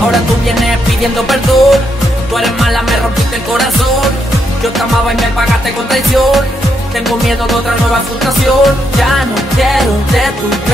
Ahora tú vienes pidiendo perdón. Tú eres mala, me rompiste el corazón. Yo te amaba y me pagaste con traición. Tengo miedo de otra nueva frustración. Ya no quiero de tus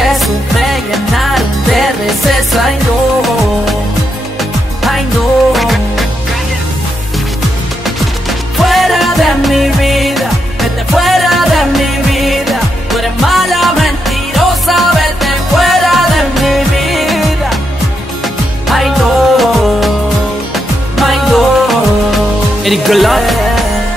Eric.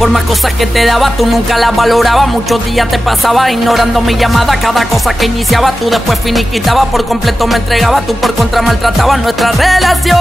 Por más cosas que te daba, tú nunca las valorabas. Muchos días te pasaba ignorando mi llamada. Cada cosa que iniciaba, tú después finiquitabas. Por completo me entregaba, tú por contra maltratabas nuestra relación.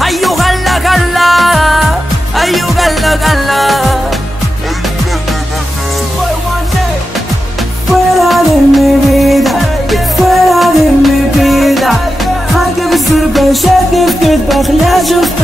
Ay, ojalá, gala. Ay, ojalá.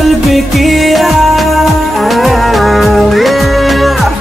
خليها شوف قلبي كيا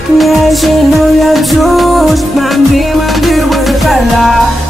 نعيش انا ويا بجوج ما عندي ما ندير ولا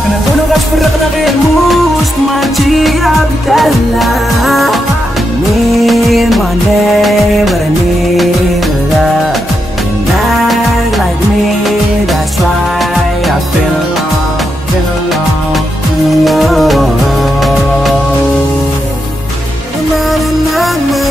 انا كونو غاش فرقنا غير موش ما تجيها بدلع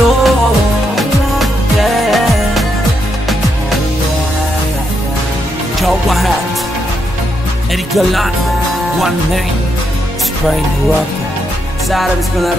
no, yeah. Joe Wahat. Eric Galán. One name. Spain Rock. Sárabes con la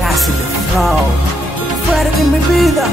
casa de flow. Fuera de mi vida,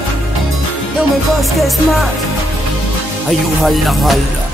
no me busques más. Ayuhala hala.